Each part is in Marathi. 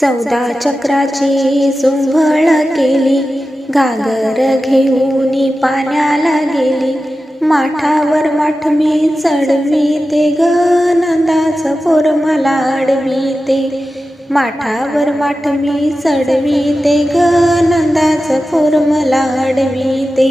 चौदा चक्राची झुंबळ केली. घागर घेऊन पाण्याला गेली. माठावर माठ मी चढवी ते गनंदाच पोर मला अडवी ते. माठावर माठ मी चढवी ते गनंदाच पोर मला अडवी ते.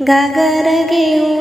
घागर घेऊन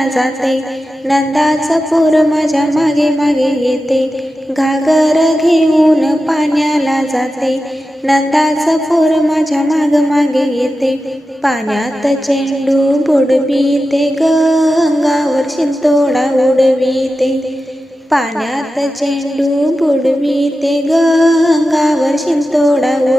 पाण्याला जाते. नंदाचं पोर माझ्या मागे मागे येते. घागर घेऊन पाण्याला जाते. नंदाचं पोर माझ्या माग मागे येते. पाण्यात चेंडू बुडवीते गंगावर शिंतोडा उडवीते. पाण्यात चेंडू बुडवीते गंगावर शिंतोडा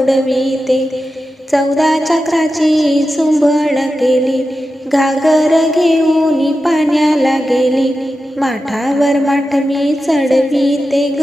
उडवीते. चौदा चक्राची चुंबळ केली. घागर घेऊन पाण्याला गेली. माठावर माठ मी चढवीते ग.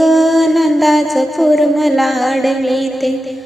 नंदाच पोर मला अडविते.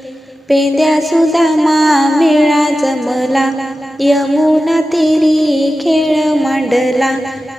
पेंद्या सुदामा मेळा जमला यमुना तेरी खेळ मांडला.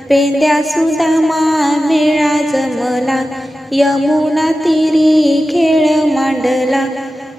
पेंद्या सुदामा मेळा जमला यमुना तेरी खेळ मांडला.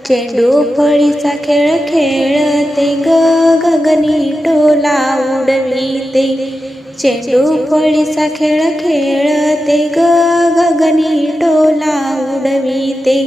चेंडू फळीचा खेळ खेळते. ग गगनी टोला उडविते चेंडू फळीचा खेळ खेळते. ग गगनी टोला उडविते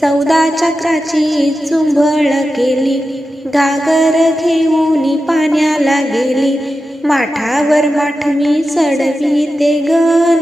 चौदा चक्राची चुंबळ केली. घागर घेऊन पाण्याला गेली. माठावर माठ मी चढविते ग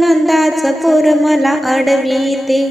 नंदाच पोर मला अडविते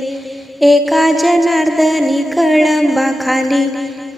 एका जनार्दनी कळंबाखाली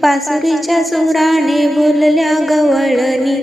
बासरीच्या सुराने बोलल्या गवळणी.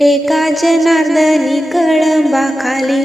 एका जनार्दनी कळंबाखाली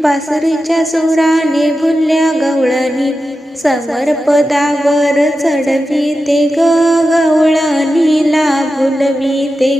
बासुरीच्या सुराने बोलल्या गवळणी. समरपदावर चढवी ते गवळणीला भुलविते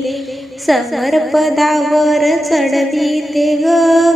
समरपदावर चढविते ग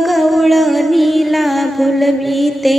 गवळणीला भुलविते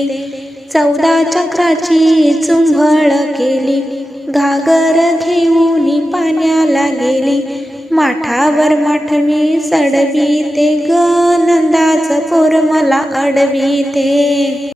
चौदा चक्राची चुंबळ केली. घागर घेऊन पाण्याला गेली. माठावर माठ मी चढविते ग नंदाच पोर मला अडविते